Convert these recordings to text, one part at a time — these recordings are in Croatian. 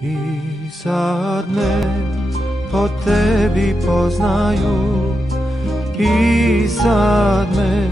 I sad me po tebi poznaju I sad me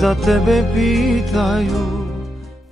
za tebe pitaju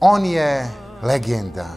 On je legenda.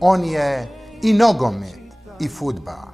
On je i nogomet i futbal.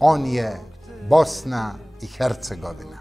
On je Bosna i Hercegovina.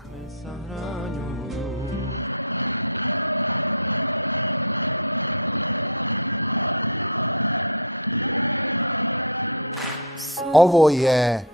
Ovo je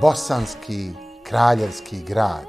bosanski kraljevski grad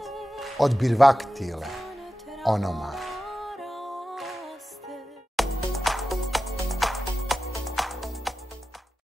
od Birvaktile, onoma